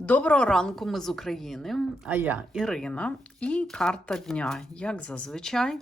Доброго ранку, ми з України, а я Ірина і карта дня, як зазвичай.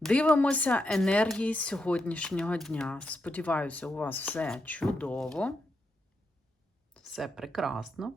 Дивимося енергії сьогоднішнього дня. Сподіваюся, у вас все чудово, все прекрасно.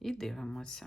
І дивимося,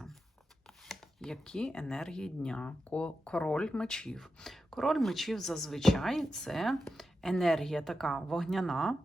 які енергії дня. Король мечів. Король мечів зазвичай це енергія така вогняна.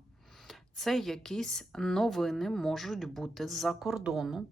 Це якісь новини можуть бути з-за кордону,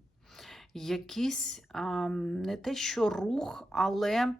якісь не те, що рух, але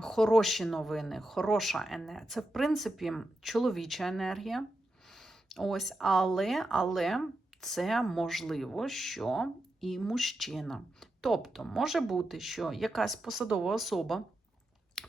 хороші новини, хороша енергія. Це, в принципі, чоловіча енергія. Ось, але, але це можливо, що і мужчина. Тобто, може бути, що якась посадова особа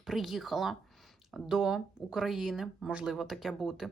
приїхала до України, можливо таке бути.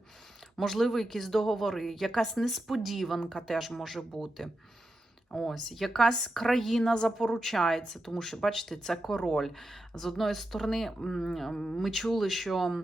Можливо, якісь договори, якась несподіванка теж може бути. Ось, якась країна запоручається, тому що, бачите, це король. З одної сторони, ми чули, що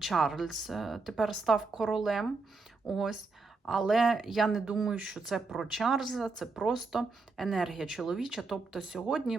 Чарльз е, тепер став королем. Ось. Але я не думаю, що це про Чарльза, це просто енергія чоловіча. Тобто сьогодні,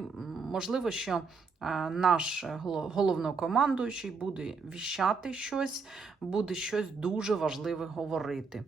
можливо, що е, наш головнокомандуючий буде віщати щось, буде щось дуже важливе говорити.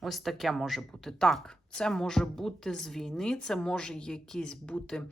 Ось таке може бути. Так, це може бути з війни, це може якісь бути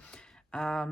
е,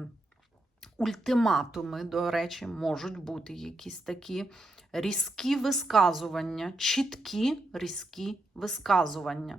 ультиматуми, до речі, можуть бути якісь такі різкі висказування, чіткі різкі висказування.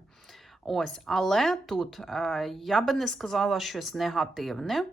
Ось, але тут е, я би не сказала щось негативне.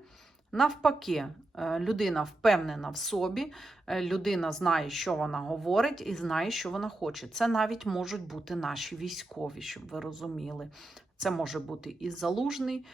Навпаки, е, людина впевнена в собі, е, людина знає, що вона говорить, і знає, що вона хоче. Це навіть можуть бути наші військові, щоб ви розуміли. Це може бути і залужний,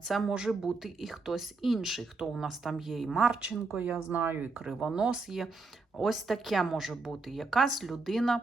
це може бути і хтось інший. Хто у нас там є, і Марченко, я знаю, і Кривонос є. Ось таке може бути. Якась людина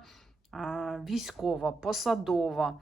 е, військова, посадова,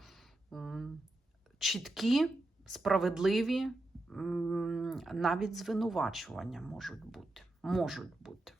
чіткі, справедливі, навіть звинувачування можуть бути. Можуть бути.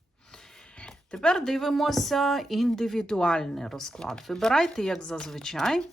Тепер дивимося індивідуальний розклад. Вибирайте, як зазвичай,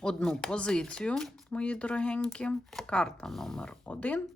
одну позицію, мої дорогенькі. Карта номер 1,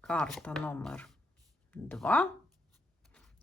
карта номер 2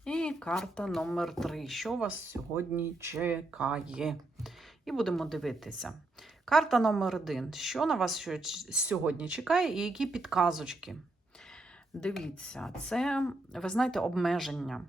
і карта номер 3. Що вас сьогодні чекає? І будемо дивитися. Карта номер 1. Що на вас сьогодні чекає і які підказочки? Дивіться, це, ви знаєте, обмеження.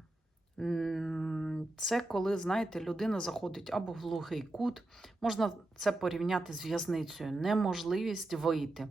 Це коли, знаєте, людина заходить або в глухий кут. Можна це порівняти з в'язницею. Неможливість вийти,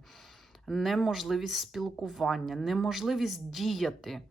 неможливість спілкування, неможливість діяти.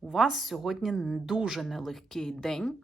У вас сьогодні дуже нелегкий день.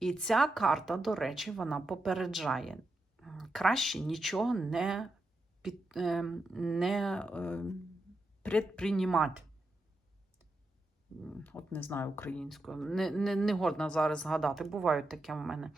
І ця карта, до речі, вона попереджає. Краще нічого не, під, е, не е, предпринімати. От не знаю українською. Не, не, не годна зараз згадати, бувають таке в мене.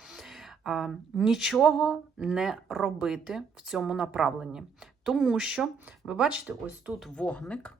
А, нічого не робити в цьому направленні. Тому що, ви бачите, ось тут вогник.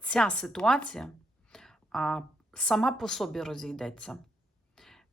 Ця ситуація а, сама по собі розійдеться.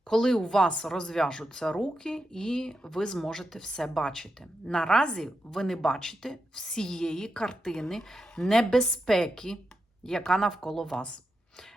Коли у вас розв'яжуться руки, і ви зможете все бачити. Наразі ви не бачите всієї картини небезпеки, яка навколо вас.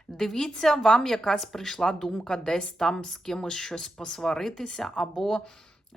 Дивіться, вам якась прийшла думка десь там з кимось щось посваритися, або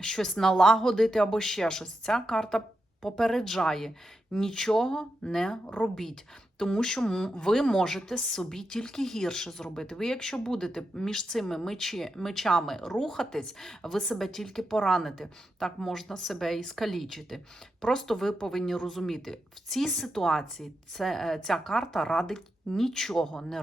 щось налагодити, або ще щось. Ця карта попереджає: нічого не робіть, тому що ви можете собі тільки гірше зробити. Ви, якщо будете між цими мечі, мечами рухатись, ви себе тільки пораните. Так можна себе і скалічити. Просто ви повинні розуміти, в цій ситуації це, е, ця карта радить нічого не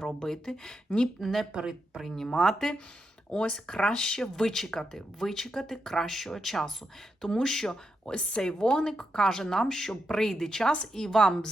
робити, ні не предприймати. Ось краще вичекати, вичекати кращого часу. Тому що ось цей вогник каже нам, що прийде час, і вам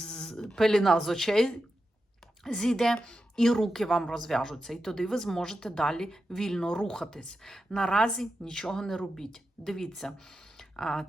пеліна з очей зійде, і руки вам розв'яжуться. І тоді ви зможете далі вільно рухатись. Наразі нічого не робіть. Дивіться,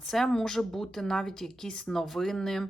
це може бути навіть якісь новини,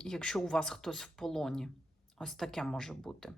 якщо у вас хтось в полоні. Ось таке може бути.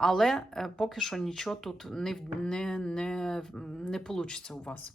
Але е, поки що нічого тут не, не, не, не вийде у вас.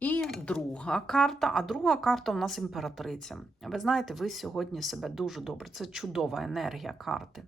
І друга карта. А друга карта у нас імператриця. Ви знаєте, ви сьогодні себе дуже добре. Це чудова енергія карти.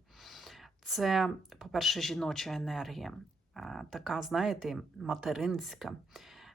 Це, по-перше, жіноча енергія. Е, Така, знаєте, материнська,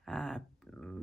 е,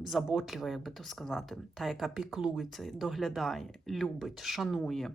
заботлива, як би то сказати, та, яка піклується, доглядає, любить, шанує.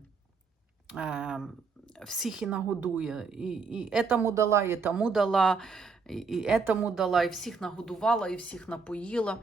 Всіх і нагодує. І, і етому дала, і тому дала, і, і етому дала, і всіх нагодувала, і всіх напоїла.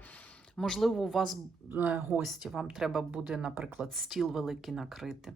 Можливо, у вас е, гості, вам треба буде, наприклад, стіл великий накрити.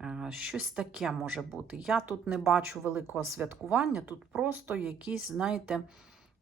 Е, Щось таке може бути. Я тут не бачу великого святкування, тут просто якісь, знаєте,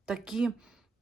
такі,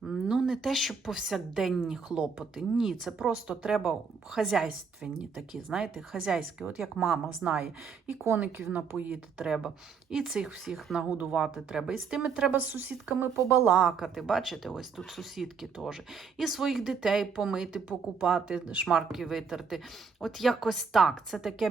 ну, не те, що повсякденні хлопоти. Ні, це просто треба хазяйственні такі, знаєте, хазяйські, от як мама знає, і коників напоїти треба, і цих всіх нагодувати треба. І з тими треба з сусідками побалакати. Бачите, ось тут сусідки теж. І своїх дітей помити, покупати, шмарки витерти. От якось так. Це таке,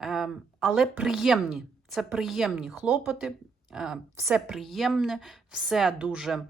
ем, але приємні. Це приємні хлопоти, е, все приємне, все дуже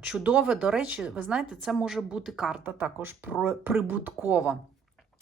чудове. До речі, ви знаєте, це може бути карта також прибуткова.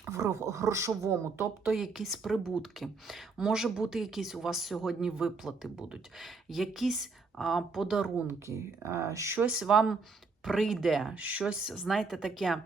В грошовому, тобто якісь прибутки. Може бути, якісь у вас сьогодні виплати будуть, якісь а, подарунки, а, щось вам прийде, щось, знаєте, таке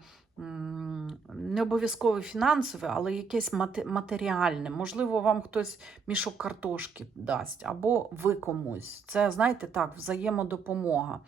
не обов'язково фінансове, але якесь матеріальне. Можливо, вам хтось мішок картошки дасть, або ви комусь. Це, знаєте, так, взаємодопомога.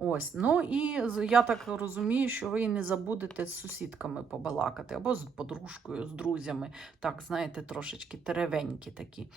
Ось, ну і я так розумію, що ви не забудете з сусідками побалакати, або з подружкою, з друзями, так, знаєте, трошечки теревенькі такі.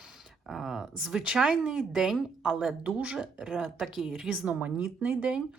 Е, Звичайний день, але дуже такий різноманітний день.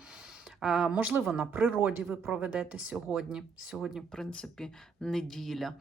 Е, Можливо, на природі ви проведете сьогодні. Сьогодні, в принципі, неділя.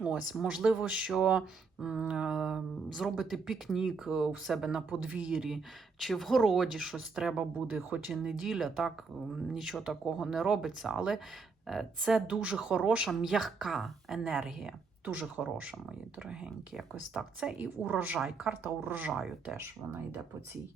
Ось, можливо, що е, зробити пікнік е, у себе на подвір'ї, чи в городі щось треба буде, хоч і неділя, так нічого такого не робиться, але е, це дуже хороша, м'яка енергія. Дуже хороша, мої дорогенькі, якось так. Це і урожай. Карта урожаю теж вона йде по цій,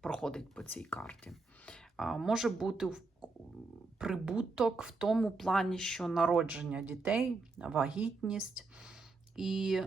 проходить по цій карті. А, може бути в- прибуток в тому плані, що народження дітей, вагітність і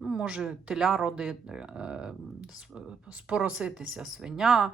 ну, може теля родити, е, спороситися свиня,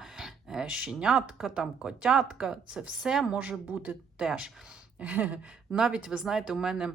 е, щенятка, там, котятка. Це все може бути теж. Навіть, ви знаєте, у мене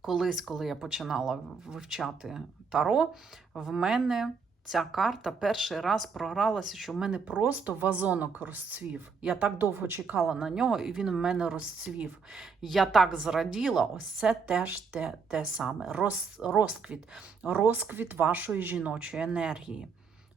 колись, коли я починала вивчати таро, в мене ця карта перший раз програлася, що в мене просто вазонок розцвів. Я так довго чекала на нього, і він в мене розцвів. Я так зраділа, ось це теж те, те саме. Роз, розквіт, розквіт вашої жіночої енергії.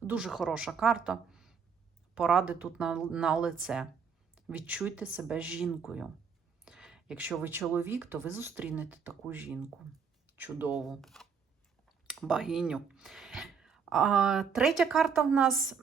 Дуже хороша карта. Поради тут на, на лице. Відчуйте себе жінкою. Якщо ви чоловік, то ви зустрінете таку жінку. Чудову. Богиню. А, третя карта в нас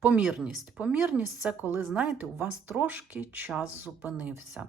помірність. Помірність це коли, знаєте, у вас трошки час зупинився.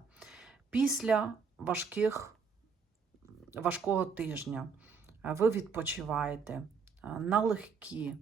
Після важких, важкого тижня ви відпочиваєте налегкі.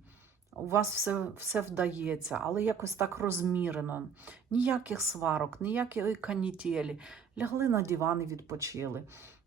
У вас все, все вдається, але якось так розмірено. Ніяких сварок, ніякої канітелі. Лягли на диван і відпочили.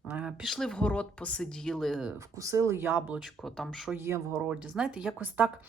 Е, Пішли в город, посиділи, вкусили яблучко, там що є в городі. Знаєте, якось так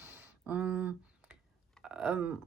ем,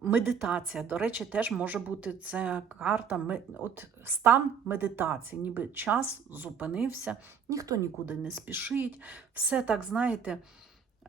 медитація. До речі, теж може бути це карта, от стан медитації, ніби час зупинився, ніхто нікуди не спішить. Все так, знаєте,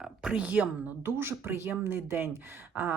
е, приємно, дуже приємний день.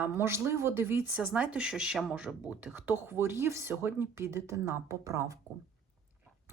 Можливо, дивіться, знаєте, що ще може бути? Хто хворів, сьогодні підете на поправку.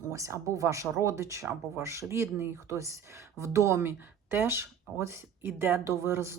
Ось, або ваш родич, або ваш рідний, хтось в домі теж ось іде до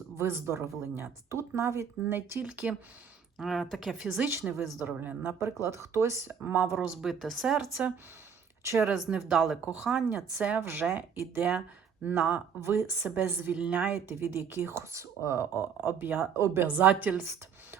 виздоровлення. Тут навіть не тільки е, таке фізичне виздоровлення. Наприклад, хтось мав розбите серце через невдале кохання, це вже іде на ви себе звільняєте від якихось е,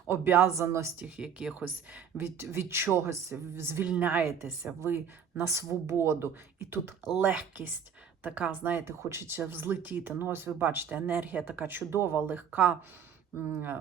о- обя- обязательств, обязаностей якихось, від, від чогось звільняєтеся, ви на свободу. І тут легкість така, знаєте, хочеться взлетіти. Ну, ось ви бачите, енергія така чудова, легка.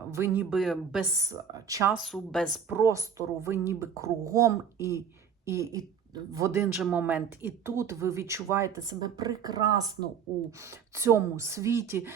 ви ніби без часу, без простору, ви ніби кругом і, і, і в один же момент. І тут ви відчуваєте себе прекрасно у цьому світі.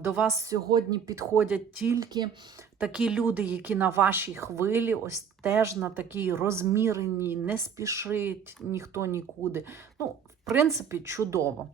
До вас сьогодні підходять тільки такі люди, які на вашій хвилі, ось теж на такій розміреній, не спішить ніхто нікуди. Ну, в принципі, чудово.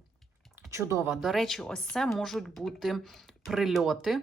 Чудово. До речі, ось це можуть бути прильоти,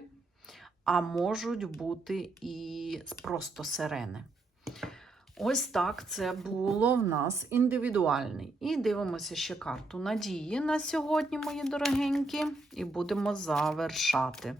а можуть бути і просто сирени. Ось так це було в нас індивідуальний. І дивимося ще карту надії на сьогодні, мої дорогенькі, і будемо завершати.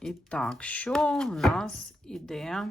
І так, що в нас іде?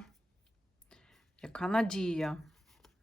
Яка надія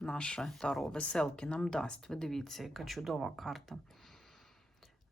наше таро веселки нам дасть? Ви дивіться, яка чудова карта.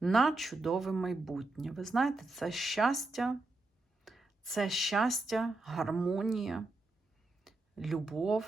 На чудове майбутнє. Ви знаєте, це щастя, це щастя, гармонія, любов,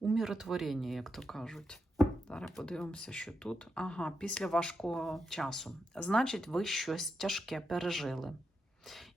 умиротворення, як то кажуть. Зараз подивимося, що тут. Ага, після важкого часу. Значить, ви щось тяжке пережили.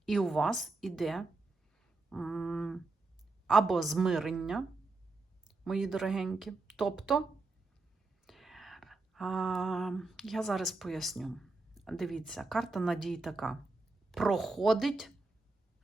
І у вас іде або змирення, мої дорогенькі. Тобто, а, я зараз поясню. Дивіться, карта надії така: проходить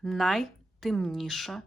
найтемніша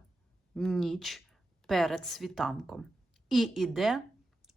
ніч перед світанком. І іде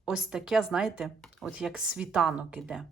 ось таке, знаєте, от як світанок іде.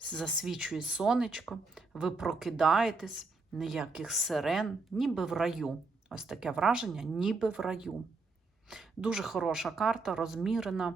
Засвічує сонечко, ви прокидаєтесь, ніяких сирен, ніби в раю. Ось таке враження, ніби в раю. Дуже хороша карта, розмірена,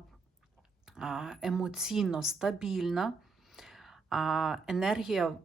емоційно стабільна. Енергія,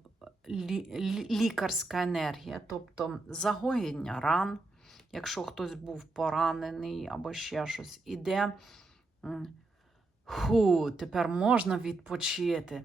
лі- лі- лікарська енергія, тобто загоєння ран, якщо хтось був поранений або ще щось, іде. Ху, тепер можна відпочити.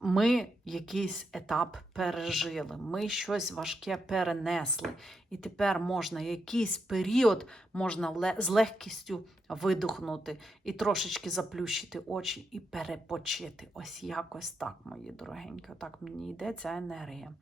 Ми якийсь етап пережили, ми щось важке перенесли, і тепер можна якийсь період можна з легкістю видухнути і трошечки заплющити очі і перепочити. Ось якось так, мої дорогенькі. Отак мені йде ця енергія.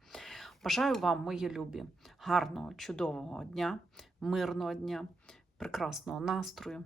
Бажаю вам, мої любі, гарного, чудового дня, мирного дня, прекрасного настрою.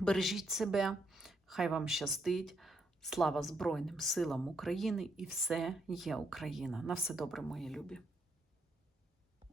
Бережіть себе, хай вам щастить. Слава Збройним силам України і все є Україна. На все добре, мої любі.